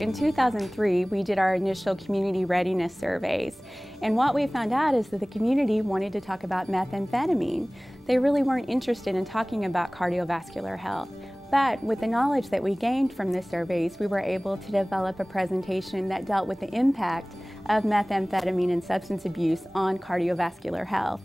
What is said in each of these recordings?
in 2003, we did our initial community readiness surveys. And what we found out is that the community wanted to talk about methamphetamine. They really weren't interested in talking about cardiovascular health. But with the knowledge that we gained from the surveys, we were able to develop a presentation that dealt with the impact of methamphetamine and substance abuse on cardiovascular health.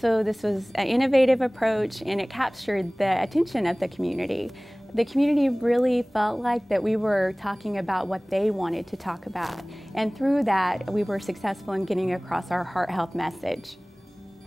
So this was an innovative approach and it captured the attention of the community. The community really felt like that we were talking about what they wanted to talk about. And through that, we were successful in getting across our heart health message.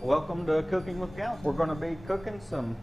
Welcome to Cooking with Council. We're going to be cooking some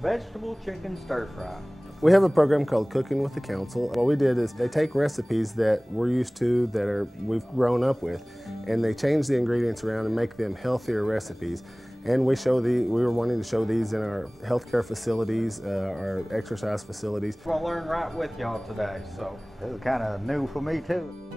vegetable chicken stir fry. We have a program called Cooking with the Council. What we did is they take recipes that we're used to, that are we've grown up with, and they change the ingredients around and make them healthier recipes. And we show the, we were wanting to show these in our healthcare facilities, uh, our exercise facilities. We're going to learn right with y'all today, so. This is kind of new for me too.